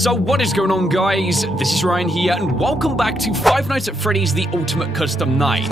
So what is going on guys? This is Ryan here and welcome back to Five Nights at Freddy's The Ultimate Custom Night.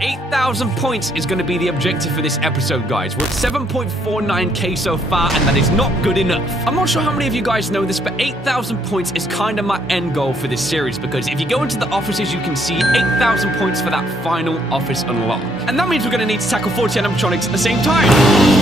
8,000 points is going to be the objective for this episode, guys. We're at 7.49k so far, and that is not good enough. I'm not sure how many of you guys know this, but 8,000 points is kind of my end goal for this series, because if you go into the offices, you can see 8,000 points for that final office unlock. And that means we're going to need to tackle 40 animatronics at the same time.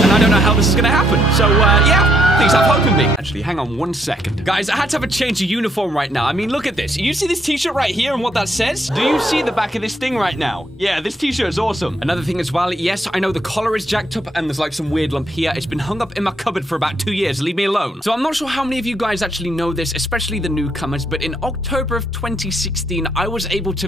And I don't know how this is going to happen. So, uh, yeah, please have hope in me. Actually, hang on one second. Guys, I had to have a change of uniform right now. I mean, look at this. You see this t-shirt right here and what that says? Do you see the back of this thing right now? Yeah, this t-shirt is awesome. Another thing as well, yes, I know the collar is jacked up and there's like some weird lump here. It's been hung up in my cupboard for about two years. Leave me alone. So I'm not sure how many of you guys actually know this, especially the newcomers, but in October of 2016, I was able to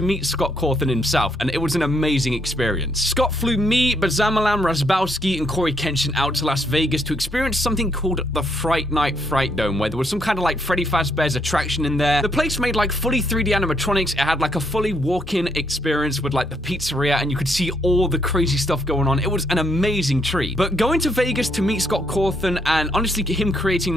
meet Scott Cawthon himself, and it was an amazing experience. Scott flew me, Bazamalam, Razzbowski, and Corey Kenshin out to Las Vegas to experience something called the Fright Night Fright Dome, where there was some kind of like Freddy Fazbear's attraction in there. The place made like fully 3D animatronics. It had like a fully walk-in experience with like the pizzeria, and you could see all the crazy stuff going on. It was an amazing treat. But going to Vegas to meet Scott Cawthon and honestly him creating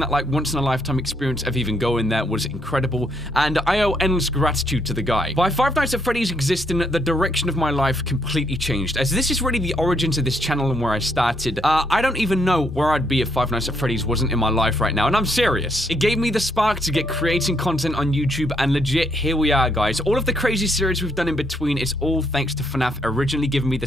that like once in a lifetime experience of even going there was incredible. And I owe endless gratitude to the guy. By Five Nights at Freddy's existing, the direction of my life completely changed. As this is really the origins of this channel and where I started. Uh, I don't even know where I'd be if Five Nights at Freddy's wasn't in my life right now. And I'm serious. It gave me the spark to get creating content on YouTube and legit, here we are, guys. All of the crazy series we've done in between is all thanks to FNAF originally giving me the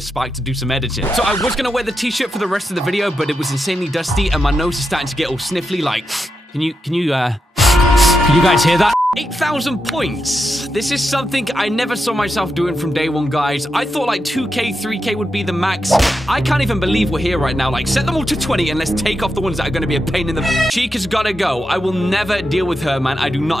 spike to do some editing. So I was gonna wear the t-shirt for the rest of the video, but it was insanely dusty and my nose is starting to get all sniffly like, can you, can you, uh, can you guys hear that? 8,000 points. This is something I never saw myself doing from day one, guys. I thought like 2k, 3k would be the max. I can't even believe we're here right now. Like, set them all to 20 and let's take off the ones that are going to be a pain in the... Chica's gotta go. I will never deal with her, man. I do not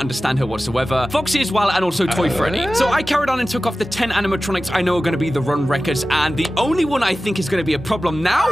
understand her whatsoever. Foxy as well, and also Toy Freddy. So I carried on and took off the 10 animatronics I know are going to be the run wreckers, and the only one I think is going to be a problem now...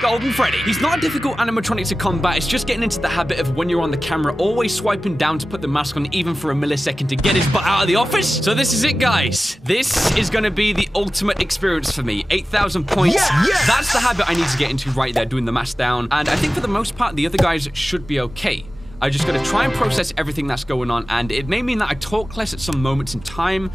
Golden Freddy. He's not a difficult animatronic to combat, it's just getting into the habit of when you're on the camera, always swiping down to put the mask on even for a millisecond to get his butt out of the office. So this is it, guys. This is gonna be the ultimate experience for me. 8,000 points. Yeah, yeah. That's the habit I need to get into right there, doing the mass down. And I think for the most part, the other guys should be okay. I just gotta try and process everything that's going on, and it may mean that I talk less at some moments in time,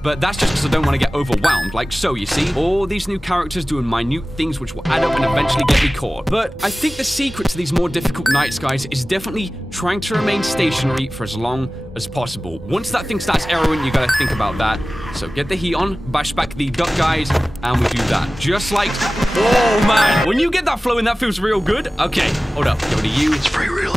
but that's just because I don't want to get overwhelmed, like so, you see? All these new characters doing minute things which will add up and eventually get me caught. But I think the secret to these more difficult nights, guys, is definitely trying to remain stationary for as long as possible. Once that thing starts arrowing, you gotta think about that. So get the heat on, bash back the duck guys, and we do that. Just like, oh man, when you get that flowing, that feels real good. Okay, hold up, go to you. It's free real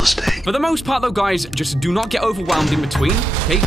estate. For the most part, though, guys, just do not get overwhelmed in between, okay?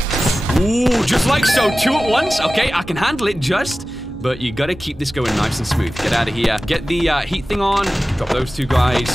Ooh, just like so, two at once. Okay, I can handle it just, but you gotta keep this going nice and smooth. Get out of here. Get the uh, heat thing on. Drop those two guys.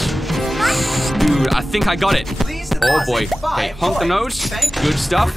Dude, I think I got it. Oh boy. Okay, honk the nose. Good stuff.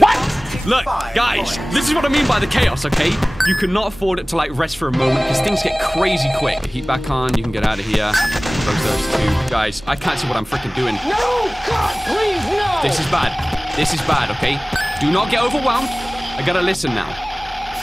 Look, guys, this is what I mean by the chaos, okay? You cannot afford it to like rest for a moment because things get crazy quick. Heat back on, you can get out of here. Close those two. Guys, I can't see what I'm freaking doing. No, God, please, no. This is bad. This is bad, okay? Do not get overwhelmed. I gotta listen now.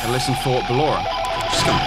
Gotta listen for Ballora. Just come.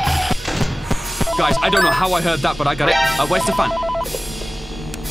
Guys, I don't know how I heard that, but I got it. Uh, where's the fan?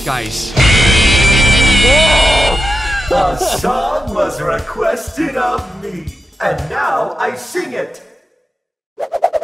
Guys. A song was requested of me, and now I sing it.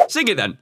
Sing it then.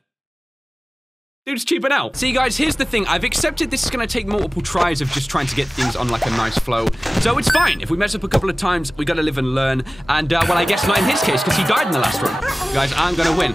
Dude's cheaping out. See, guys, here's the thing. I've accepted this is going to take multiple tries of just trying to get things on like a nice flow. So it's fine. If we mess up a couple of times, we got to live and learn. And, uh, well, I guess not in his case because he died in the last run. Guys, I'm going to win.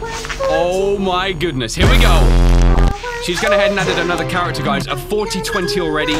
Oh, my goodness. Here we go. She's going ahead and added another character, guys. A 40-20 already.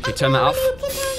Okay, turn that off.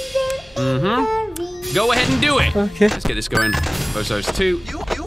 Mm-hmm. Go ahead and do it. Okay. Let's get this going. Those those two.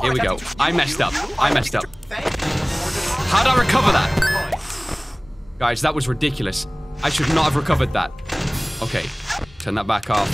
Here we go. I messed up. I messed up. How'd I recover that? Guys, that was ridiculous. I should not have recovered that. Okay, turn that back off.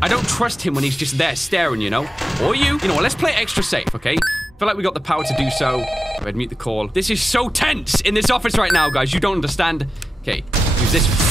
I don't trust him when he's just there staring, you know? Or you. You know what, let's play extra safe, okay? feel like we got the power to do so. Go ahead mute the call. This is so tense in this office right now, guys. You don't understand. Okay, use this.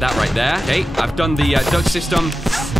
That right there. Okay, I've done the uh, duct system.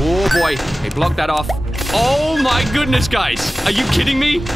Oh, boy. Okay, block that off. Oh, my goodness, guys. Are you kidding me?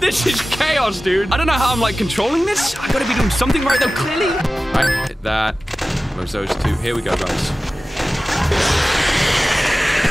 This is chaos, dude. I don't know how I'm, like, controlling this. I gotta be doing something right, though, clearly. Right, hit that. Close those two. Here we go, guys.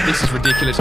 this is ridiculous.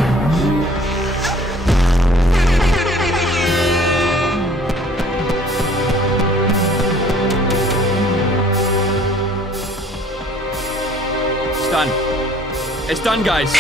It's done, guys.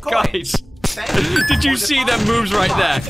Guys. Did you see depositing moves right there?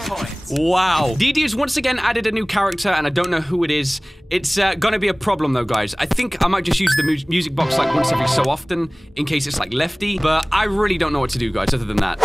Wow. Dee Dee has once again added a new character, and I don't know who it is. It's uh, gonna be a problem, though, guys. I think I might just use the mu music box like once every so often, in case it's like lefty, but I really don't know what to do, guys, other than that.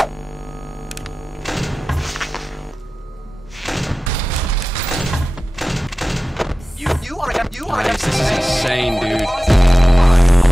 Are a, you are Guys, this is insane, dude.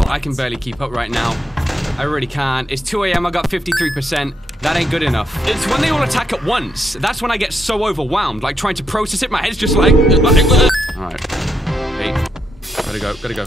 I can barely keep up right now. I really can't. It's 2 a.m. I got 53%. That ain't good enough. It's when they all attack at once. That's when I get so overwhelmed. Like trying to process it, my head's just like. Alright. Hey. Gotta go, gotta go.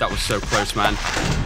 That was so close, man.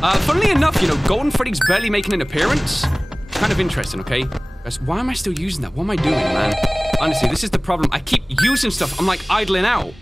Uh, funnily enough, you know, Golden Freddy's barely making an appearance. It's kind of interesting, okay? Guys, why am I still using that? What am I doing, man? Honestly, this is the problem. I keep using stuff. I'm like idling out.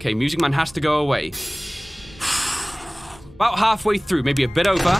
Okay, Music Man has to go away. About halfway through, maybe a bit over.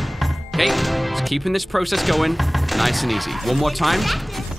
Okay, just keeping this process going. Nice and easy. One more time.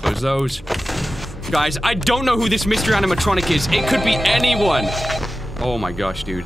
Close those. Guys, I don't know who this mystery animatronic is. It could be anyone. Oh my gosh, dude.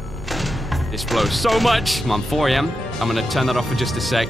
This blows so much. Come on, 4 a.m. I'm gonna turn that off for just a sec.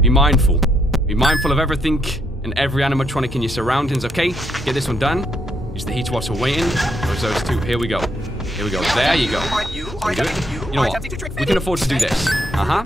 Be mindful. Be mindful of everything and every animatronic in your surroundings, okay? Get this one done. Use the heat we're waiting. Close those two. Here we go. Here we go. There you go. You? Can we do it? you? Know what? We can afford to do this. Uh-huh.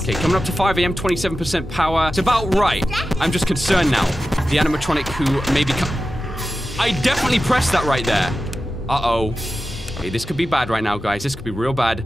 Okay, coming up to 5 a.m., 27% power. It's about right. I'm just concerned now. The animatronic who maybe I definitely pressed that right there. Uh-oh. Okay, this could be bad right now, guys. This could be real bad.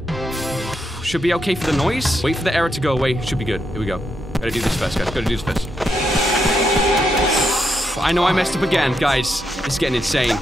Should be okay for the noise. Wait for the error to go away. Should be good. Here we go. Gotta do this first, guys. Gotta do this first. I know I messed up again, guys. It's getting insane.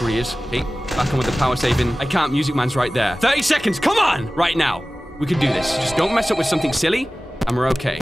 Here he is. Hey, back on with the power saving. I can't. Music Man's right there. 30 seconds. Come on! Right now. We can do this. Just don't mess up with something silly, and we're okay.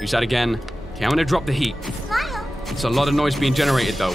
Use that again. Okay, I'm gonna drop the heat. Smile. It's a lot of noise being generated, though.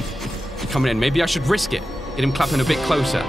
He's coming in. Maybe I should risk it. Get him clapping a bit closer.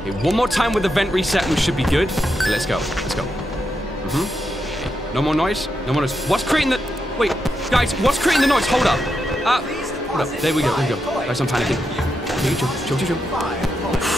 Okay, one more time with the vent reset, we should be good. Okay, let's go. Let's go. Mm-hmm. No more noise. No more noise. What's creating the... Wait, guys, what's creating the noise? Hold up. Uh, hold up. There we go. There we go. Guys, I'm panicking.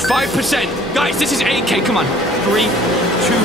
Five percent, guys. This is 8k. Come on. Three, two.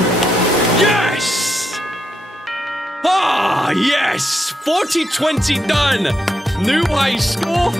Yes. Ah, yes. 40-20 done. New high score.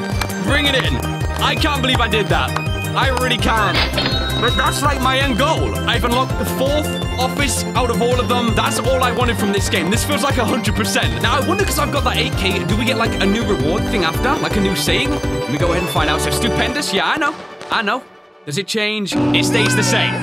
Bring it in. I can't believe I did that. I really can't. But that's like my end goal. I've unlocked the fourth office out of all of them. That's all I wanted from this game. This feels like 100%. Now, I wonder because I've got that 8k, do we get like a new reward thing after? Like a new saying? Let me go ahead and find out. So, stupendous. Yeah, I know. I know. Does it change? It stays the same.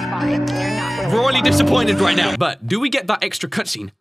Royally disappointed right now. But do we get that extra cutscene?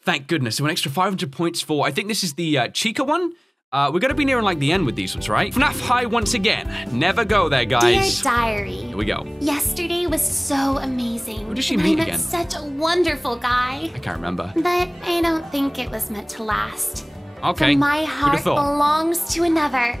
Thank goodness. So an extra 500 points for, I think this is the uh, Chica one. Uh, we're gonna be nearing like the end with these ones, right? FNAF High once again. Never go there, guys. Dear diary, Here we go. yesterday was so amazing. Who does she and meet I met again? such a wonderful guy. I can't remember. But I don't think it was meant to last. Okay. For my heart belongs to another.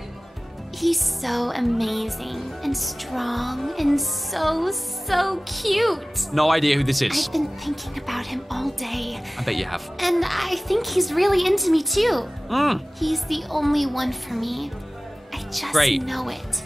He's so amazing and strong and so, so cute. No idea who this is. I've been thinking about him all day. I bet you have. And I think he's really into me too. Mm. He's the only one for me. I just Great. know it.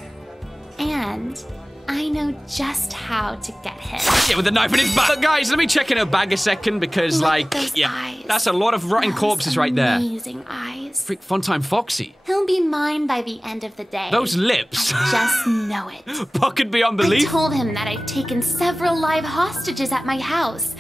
And I know just how to get him. Yeah, with a knife in his back. But guys, let me check in her bag a second because, Look like, yeah, eyes. that's a lot of rotting Those corpses right there. Amazing eyes. Freak Funtime Foxy. He'll be mine by the end of the day. Those lips. I Just know it. Bucket beyond belief. I told him that I've taken several live hostages at my house.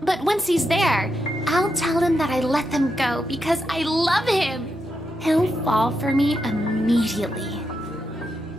But once he's there, I'll tell him that I let them go because I love him. He'll fall for me immediately.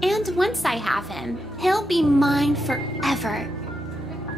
And once I have him, he'll be mine forever.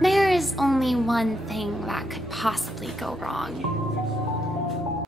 There is only one thing that could possibly go wrong.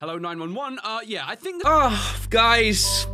Hello, 911. Uh, yeah, I think. Oh, guys.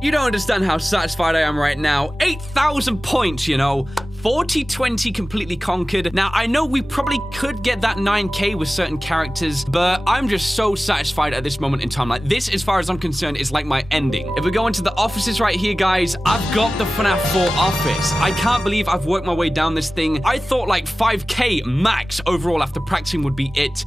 You don't understand how satisfied I am right now. 8,000 points, you know. 40-20 completely conquered. Now, I know we probably could get that 9k with certain characters, but I'm just so satisfied at this moment in time. Like, this, as far as I'm concerned, is like my ending. If we go into the offices right here, guys, I've got the FNAF 4 office. I can't believe I've worked my way down this thing. I thought like 5k max overall after practicing would be it,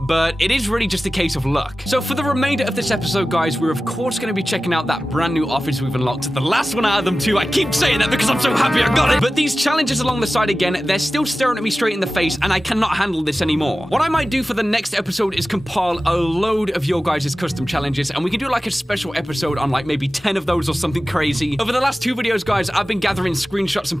but it is really just a case of luck. So for the remainder of this episode, guys, we're of course going to be checking out that brand new office we've unlocked. The last one out of them too. I keep saying that because I'm so happy I got it. But these challenges along the side again, they're still staring at me straight in the face and I cannot handle this anymore. What I might do for the next episode is compile a load of your guys' custom challenges and we can do like a special episode on like maybe 10 of those or something crazy. Over the last two videos, guys, I've been gathering screenshots and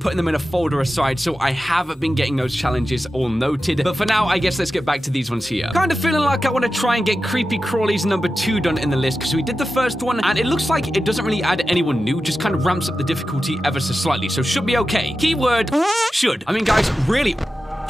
putting them in a folder aside, so I haven't been getting those challenges all noted. But for now, I guess let's get back to these ones here. Kind of feeling like I want to try and get Creepy Crawly's number two done in the list because we did the first one and it looks like it doesn't really add anyone new, just kind of ramps up the difficulty ever so slightly, so should be okay. Keyword, should. I mean, guys, really...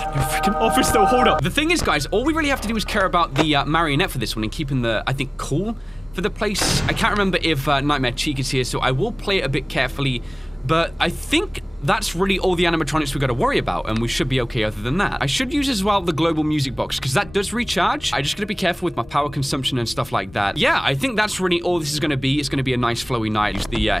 Your freaking office though, hold up. The thing is, guys, all we really have to do is care about the uh, marionette for this one and keeping the, I think, cool for the place. I can't remember if uh, Nightmare Chica is here, so I will play it a bit carefully. But I think that's really all the animatronics we got to worry about, and we should be okay other than that. I should use as well the global music box, because that does recharge. I just got to be careful with my power consumption and stuff like that. Yeah, I think that's really all this is going to be. It's going to be a nice flowy night. Use the uh,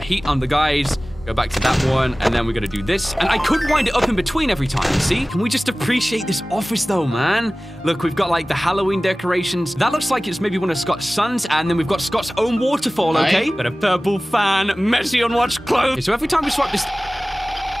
heat on the guys, Go back to that one, and then we're gonna do this. And I could wind it up in between every time, see? Can we just appreciate this office though, man? Look, we've got like the Halloween decorations. That looks like it's maybe one of Scott's sons, and then we've got Scott's own waterfall, okay? Got a purple fan, messy unwatched clothes. Okay, so every time we swap this...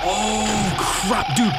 Oh, crap, dude.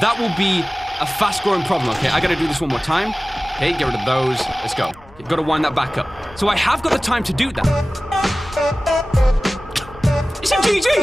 That will be a fast-growing problem, okay? I gotta do this one more time. Okay, get rid of those. Let's go. Okay, gotta wind that back up. So I have got the time to do that.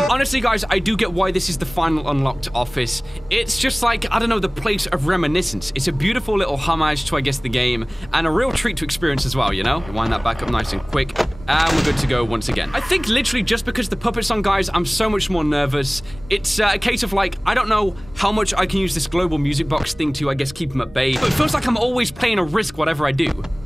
Honestly, guys, I do get why this is the final unlocked office. It's just like, I don't know, the place of reminiscence. It's a beautiful little homage to, I guess, the game, and a real treat to experience as well, you know? Wind that back up nice and quick, and we're good to go once again. I think literally just because the puppet's on, guys, I'm so much more nervous. It's uh, a case of like, I don't know how much I can use this global music box thing to, I guess, keep them at bay, but it feels like I'm always playing a risk whatever I do.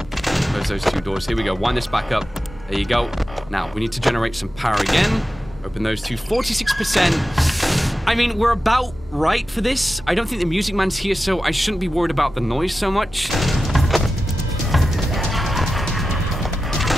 Close those two doors. Here we go. Wind this back up. There you go. Now, we need to generate some power again. Open those two. 46%. I mean, we're about right for this. I don't think the Music Man's here, so I shouldn't be worried about the noise so much.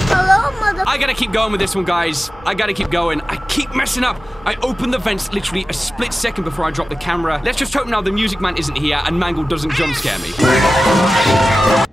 Hello, mother. I gotta keep going with this one, guys. I gotta keep going. I keep messing up. I open the vents literally a split second before I drop the camera. Let's just hope now the Music Man isn't here and Mangle doesn't jump scare me.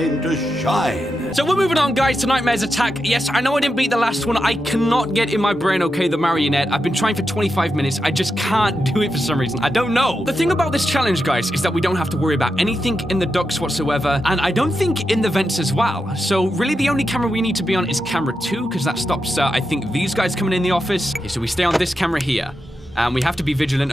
Time to shine. So we're moving on, guys, to Nightmare's Attack. Yes, I know I didn't beat the last one. I cannot get in my brain, okay, the marionette. I've been trying for 25 minutes. I just can't do it for some reason. I don't know. The thing about this challenge, guys, is that we don't have to worry about anything in the ducts whatsoever, and I don't think in the vents as well. So really the only camera we need to be on is camera two, because that stops, uh, I think, these guys coming in the office. Okay, so we stay on this camera here. And we have to be vigilant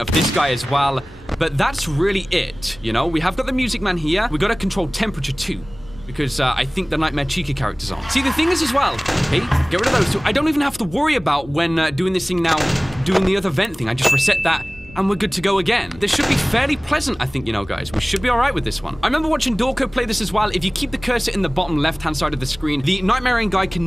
of this guy as well. But that's really it, you know? We have got the Music Man here. We've got to control temperature too. Because uh, I think the Nightmare Chica character's on. See, the thing is as well, hey, get rid of those two. I don't even have to worry about when uh, doing this thing now, doing the other vent thing. I just reset that and we're good to go again. This should be fairly pleasant, I think, you know, guys. We should be all right with this one. I remember watching Dawko play this as well. If you keep the cursor in the bottom left-hand side of the screen, the nightmaring guy can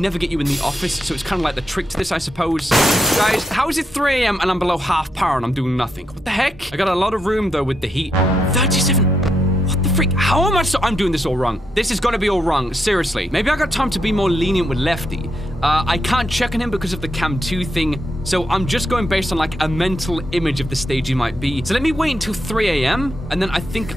never get you in the office, so it's kind of like the trick to this, I suppose. Guys, how is it 3 a.m. and I'm below half power and I'm doing nothing? What the heck? I got a lot of room, though, with the heat. 37 what the freak? How am I so- I'm doing this all wrong. This is gonna be all wrong, seriously. Maybe I got time to be more lenient with Lefty. Uh, I can't check on him because of the Cam 2 thing, so I'm just going based on like a mental image of the stage he might be. So let me wait until 3 a.m., and then I think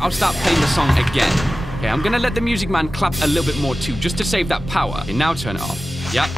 I'll start playing the song again. Okay, I'm gonna let the Music Man clap a little bit more too, just to save that power. Okay, now turn it off. Yep,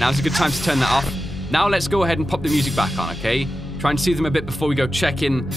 now's a good time to turn that off. Now let's go ahead and pop the music back on, okay? Try and soothe them a bit before we go check in.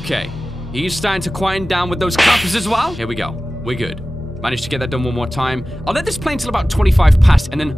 Okay, He's starting to quieten down with those clappers as well. Here we go. We're good. Managed to get that done one more time. I'll let this play until about 25 past and then...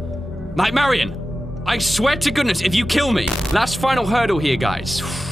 Nightmarionne! I swear to goodness, if you kill me... Last final hurdle here, guys.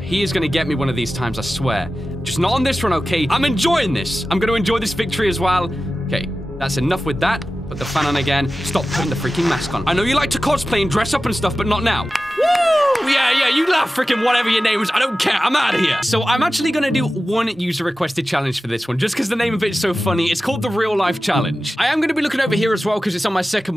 He is gonna get me one of these times, I swear. Just not on this one, okay? I'm enjoying this. I'm gonna enjoy this victory as well. Okay, that's enough with that. Put the fan on again. Stop putting the freaking mask on. I know you like to cosplay and dress up and stuff, but not now. Woo! Yeah, yeah, you laugh freaking whatever your name is. I don't care. I'm out of here. So I'm actually gonna do one user requested challenge for this one, just because the name of it's so funny. It's called the Real Life Challenge. I am gonna be looking over here as well because it's on my second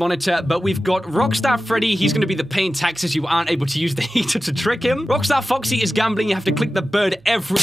monitor, but we've got Rockstar Freddy. He's gonna be the paying taxes. You aren't able to use the heater to trick him. Rockstar Foxy is gambling. You have to click the bird every...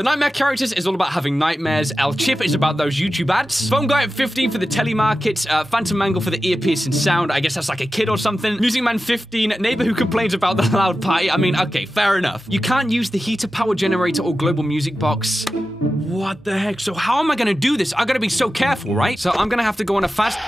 The Nightmare Characters is all about having nightmares. El Chip is about those YouTube ads. Phone Guy at 15 for the telemarket. Uh, Phantom Mangle for the ear piercing sound. I guess that's like a kid or something. Music Man 15. Neighbor who complains about the loud party. I mean, okay, fair enough. You can't use the heater power generator or global music box. What the heck? So how am I gonna do this? I gotta be so careful, right? So I'm gonna have to go on a fast...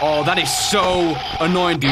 Oh, that is so annoying, dude.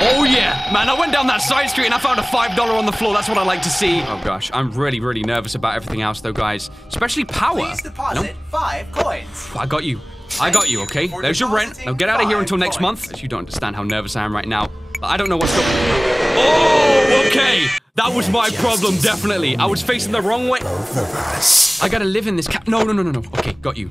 Oh, yeah. Man, I went down that side street and I found a $5 on the floor. That's what I like to see. Oh, gosh. I'm really, really nervous about everything else, though, guys. Especially power. Please deposit five coins. I got you. I got you, okay? There's your rent. Now get out of here until next month. As you don't understand how nervous I am right now. I don't know what's going Oh, okay. That was my problem, definitely. I was facing the wrong way. I gotta live in this cap. No, no, no, no, no. Okay, got you.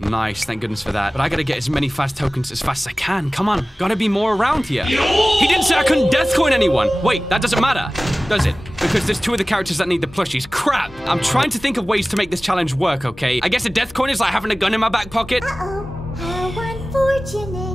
Nice, thank goodness for that. But I gotta get as many Faz tokens as fast as I can. Come on, gotta be more around here. He didn't say I couldn't death coin anyone. Wait, that doesn't matter, does it? Because there's two of the characters that need the plushies. Crap. I'm trying to think of ways to make this challenge work, okay? I guess a death coin is like having a gun in my back pocket. Uh-oh, uh, how unfortunate.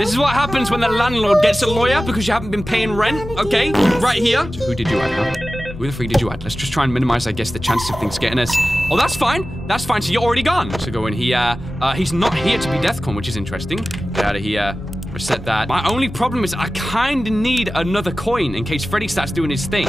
This is what happens when the landlord gets a lawyer because you haven't been paying rent, okay? Right here. So who did you add, huh? Who the freak did you add? Let's just try and minimize, I guess, the chances of things getting us. Oh, that's fine. That's fine. So you're already gone. So go in here. Uh, he's not here to be Deathcon, which is interesting. Get out of here. Reset that. My only problem is I kind of need another coin in case Freddy starts doing his thing.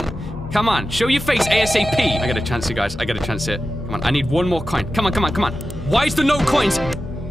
Come on, show your face ASAP. I got a chance here, guys. I got a chance here. Come on, I need one more coin. Come on, come on, come on. Why is there no coins?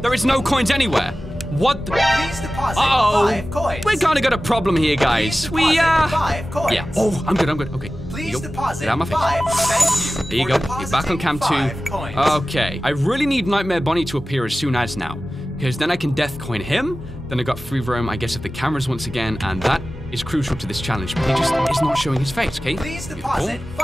There is no coins anywhere. What the? Please deposit Uh oh. five coins. We kind of got a problem here, guys. We, uh. five coins. Yeah. Oh, I'm good, I'm good. Okay. Please Yo, deposit Get out my face. five. Thank you. There you go. You're back on cam two. coins. Okay. I really need Nightmare Bonnie to appear as soon as now. Because then I can death coin him. Then I got free roam, I guess, of the cameras once again. And that is crucial to this challenge. But he just is not showing his face, okay? Please deposit go.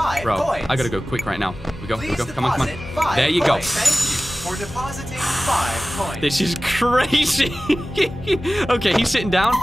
five Bro, coins. I gotta go quick right now. We go, we go. Come on, come on. There you go. coins. You for depositing five coins. This is crazy. okay, he's sitting down.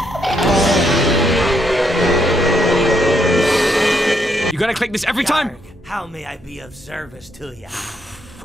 You gotta click this every time. How may I be of service to you?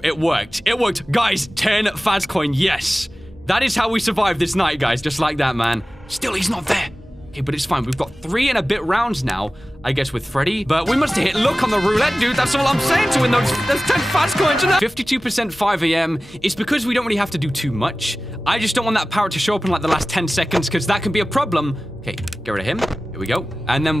It worked. It worked. Guys, 10 Fazcoin, yes. That is how we survived this night, guys. Just like that, man. Still, he's not there. Okay, but it's fine. We've got three and a bit rounds now, I guess, with Freddy. But we must hit luck on the roulette, dude. That's all I'm saying to win those, those 10 Fazcoins. 52% 5 a.m. It's because we don't really have to do too much. I just don't want that parrot to show up in like the last 10 seconds because that can be a problem. Okay, get rid of him. Here we go. And then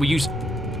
we use...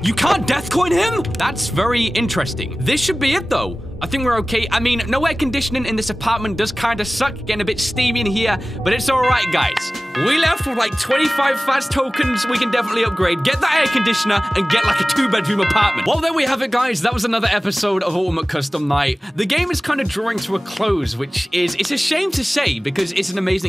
You can't death coin him? That's very interesting. This should be it, though. I think we're okay. I mean, no air conditioning in this apartment does kind of suck, getting a bit steamy in here, but it's all right, guys. We left with like 25 Faz tokens. We can definitely upgrade. Get that air conditioner and get like a two-bedroom apartment. Well, there we have it, guys. That was another episode of Ultimate Custom Night. The game is kind of drawing to a close, which is, it's a shame to say because it's an amazing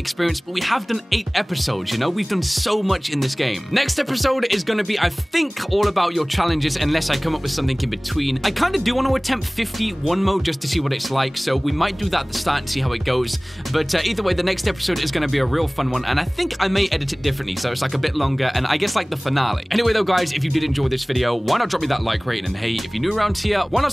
experience, but we have done eight episodes, you know? We've done so much in this game. Next episode is going to be, I think, all about your challenges, unless I come up with something in between. I kind of do want to attempt 51 mode just to see what it's like, so we might do that at the start and see how it goes. But uh, either way, the next episode is going to be a real fun one, and I think I may edit it differently, so it's like a bit longer, and I guess like the finale. Anyway, though, guys, if you did enjoy this video, why not drop me that like rating? And hey, if you're new around here, why not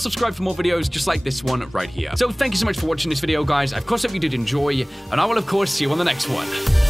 subscribe for more videos just like this one right here? So thank you so much for watching this video, guys. I of course hope you did enjoy, and I will, of course, see you on the next one.